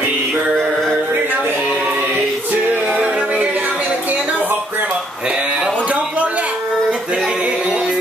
Happy birthday to Come over here now, with Go candles. help Grandma. Oh, don't blow yet. Birthday,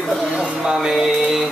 mommy.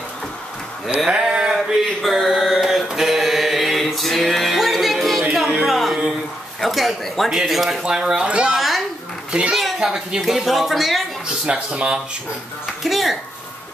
Happy birthday to Where did that cake come from? Okay, one, two, Mia, do you want to climb around? One. Can you, here. Kevin, can you Can you blow from there? Just next to mom. Come here.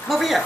Come over here.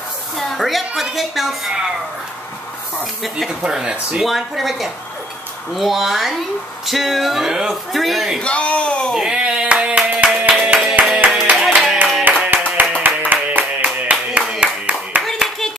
Hurry up for the cake melts. You can put her in that seat. One, put it right there. One, two, three. three. Go!